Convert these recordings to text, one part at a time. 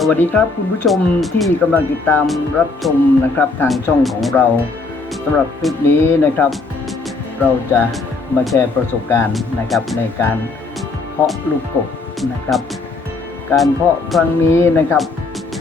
สวัสดีครับคุณผู้ชมที่กำลังติดตามรับชมนะครับทางช่องของเราสำหรับคลิปนี้นะครับ เราจะมาแชร์ประสบการณ์นะครับในการเพาะลูกกบนะครับ การเพาะครั้งนี้นะครับ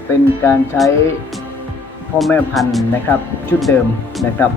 เป็นการใช้พ่อแม่พันธุ์นะครับชุดเดิมนะครับ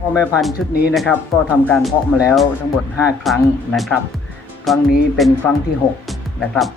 พ่อแม่พันธุ์ชุดนี้นะครับก็ทำการเพาะมาแล้วทั้งหมด 5 ครั้งนะครับ ครั้งนี้เป็นครั้งที่ 6 นะครับ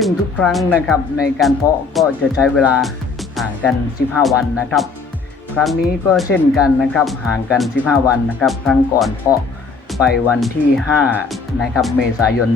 ซึ่งทุกครั้งนะครับในการเพาะก็จะใช้เวลาห่างกัน 15 วันนะครับ ครั้งนี้ก็เช่นกันนะครับห่างกัน 15 วันนะครับ ครั้งก่อนเพาะไปวันที่5นะครับเมษายน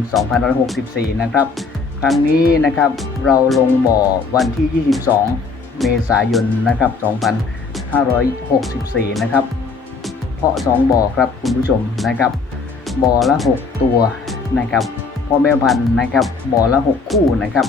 2564 นะครับ ครั้งนี้นะครับเราลงบ่อวันที่ 22 เมษายนนะครับ 2564 นะครับ เพาะ 2 บ่อครับคุณผู้ชมนะครับ บ่อละ 6 ตัวนะครับ พ่อแม่พันธุ์นะครับบ่อละ 6 คู่นะครับ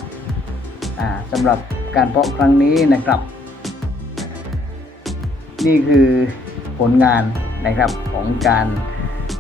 สำหรับการเพาะครั้งนี้นะครับ นี่คือผลงานนะครับของการ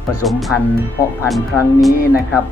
ผสมพันธุ์เพาะพันธุ์ครั้งนี้นะครับ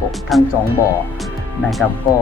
กบทั้งสองบ่อนะครับก็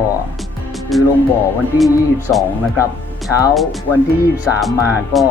คือลงบ่อวันที่ 22 นะครับ เช้าวันที่ 23 มาก็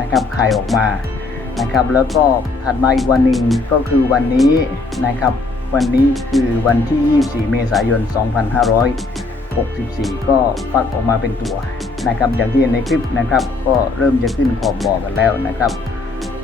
นะครับไข่ออกมานะครับ แล้วก็ถัดมาอีกวันหนึ่งก็คือวันนี้นะครับ วันนี้คือวันที่ 24 เมษายน 2564 ก็ฟักออกมาเป็นตัวนะครับ อย่างที่เห็นในคลิปนะครับ ก็เริ่มจะขึ้นขอบบ่อกันแล้วนะครับ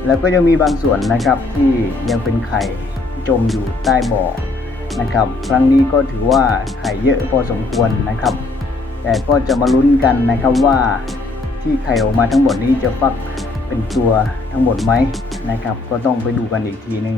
แล้วก็ยังมีบางส่วนนะครับที่ยังเป็นไข่จมอยู่ใต้บ่อนะครับ ครั้งนี้ก็ถือว่าไข่เยอะพอสมควรนะครับ แต่ก็จะมาลุ้นกันนะครับว่าที่ไข่ออกมาทั้งหมดนี้จะฟักเป็นตัวทั้งหมดไหมนะครับ ก็ต้องไปดูกันอีกทีหนึ่ง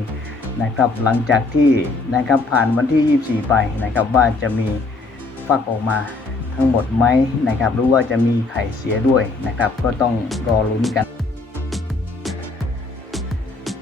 นะครับหลังจากที่นะครับผ่านวันที่ 24 ไปนะครับว่าจะมีฟักออกมาทั้งหมดไหมนะครับหรือว่าจะมีไข่เสียด้วยนะครับก็ต้องรอลุ้นกัน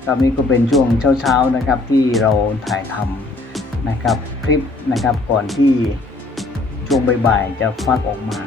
ครับนี่ก็เป็นช่วงเช้าๆนะครับที่เราถ่ายทำนะครับคลิปนะครับก่อนที่ช่วงบ่ายๆจะฟักออกมา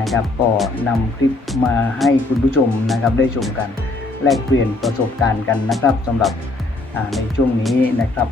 นะครับก็นำคลิปมาให้คุณผู้ชมนะครับได้ชมกันแลกเปลี่ยนประสบการณ์กันนะครับสำหรับ ในช่วงนี้นะครับ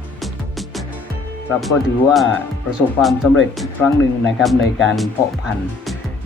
ครับก็ถือว่าประสบความสำเร็จครั้งหนึ่งนะครับในการเพาะพันธุ์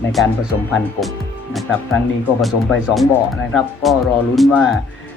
ในการผสมพันธุ์กบนะครับครั้งนี้ก็ผสมไป 2 บ่อนะครับ ก็รอลุ้นว่า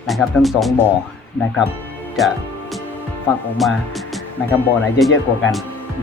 นะครับทั้ง 2 บ่อนะครับ จะฟักออกมานะครับบ่อไหนจะเยอะกว่ากัน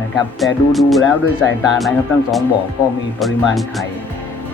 นะครับ แต่ดูดูแล้วด้วยสายตานะครับ ทั้งสองบ่อก็มีปริมาณไข่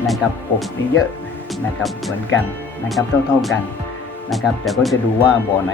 นะครับกบนี่เยอะนะครับเหมือนกันนะครับเท่าเท่าๆกัน นะครับ แต่ก็จะดูว่าบ่อไหน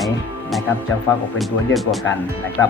นะครับ จะฟักออกเป็นตัวเยอะกว่ากันนะครับ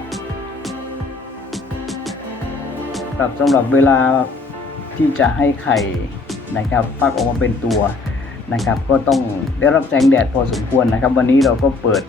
ครับสำหรับเวลาที่จะให้ไข่นะครับ ฟักออกมาเป็นตัวนะครับ ก็ต้องได้รับแสงแดดพอสมควรนะครับ วันนี้เราก็เปิด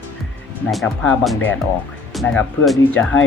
นะครับผ้าบังแดดออกนะครับ เพื่อที่จะให้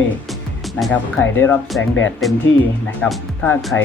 นะครับไข่ได้รับแสงแดดเต็มที่นะครับ ถ้าไข่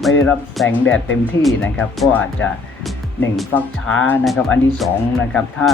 ไม่ได้รับแสงแดดเต็มที่นะครับ ก็อาจจะ หนึ่งฟักช้านะครับ อันที่สองนะครับถ้า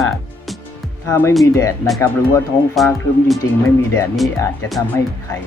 ถ้าไม่มีแดดนะครับ หรือว่าท้องฟ้าครึ้มจริง ๆ ไม่มีแดดนี่อาจจะทำให้ไข่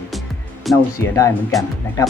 เน่าเสียได้เหมือนกันนะครับ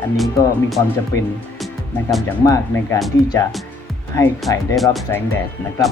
อันนี้ก็มีความจำเป็นนะครับอย่างมากในการที่จะให้ไข่ได้รับแสงแดดนะครับ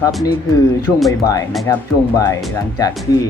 ครับนี่คือช่วงบ่ายๆนะครับ ช่วงบ่ายหลังจากที่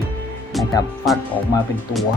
นะครับฟักออกมาเป็นตัว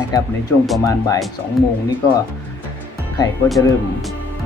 นะครับ ในช่วงประมาณบ่าย2โมงนี่ก็ไข่ก็จะเริ่ม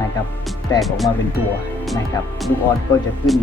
นะครับ แตกออกมาเป็นตัวนะครับ ลูกออสก็จะขึ้น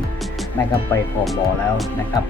นะครับไปขอบบ่อแล้วนะครับ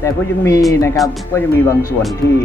แต่ก็ยังมีนะครับก็ยังมีบางส่วนที่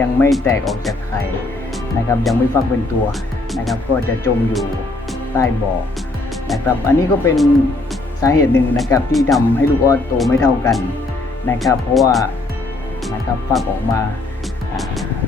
ยังไม่แตกออกจากไข่นะครับ ยังไม่ฟักเป็นตัวนะครับ ก็จะจมอยู่ใต้บ่อนะครับ อันนี้ก็เป็นสาเหตุหนึ่งนะครับที่ทำให้ลูกออสโตไม่เท่ากันนะครับ เพราะว่านะครับฟักออกมา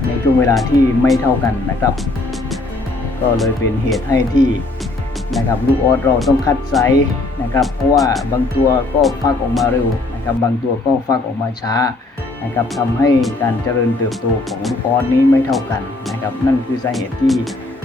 ในช่วงเวลาที่ไม่เท่ากันนะครับ ก็เลยเป็นเหตุให้ที่นะครับลูกออสเราต้องคัดไซส์นะครับ เพราะว่าบางตัวก็ฟักออกมาเร็วนะครับ บางตัวก็ฟักออกมาช้านะครับทำให้การเจริญเติบโตของลูกออสนี้ไม่เท่ากันนะครับ นั่นคือสาเหตุที่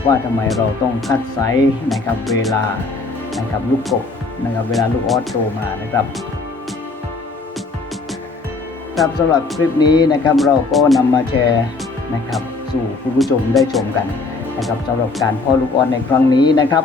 ว่าทำไมเราต้องคัดไซส์นะครับเวลานะครับลูกกบนะครับเวลาลูกออสโตมานะครับครับสำหรับคลิปนี้นะครับเราก็นำมาแชร์นะครับ สู่คุณผู้ชมได้ชมกัน นะครับสำหรับการพ่อลูกอ่อนในครั้งนี้นะครับ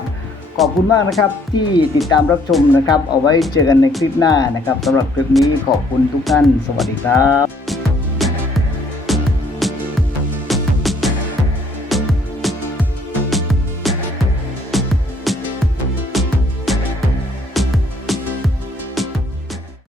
ขอบคุณมากนะครับที่ติดตามรับชมนะครับ เอาไว้เจอกันในคลิปหน้านะครับสำหรับคลิปนี้ขอบคุณทุกท่าน สวัสดีครับ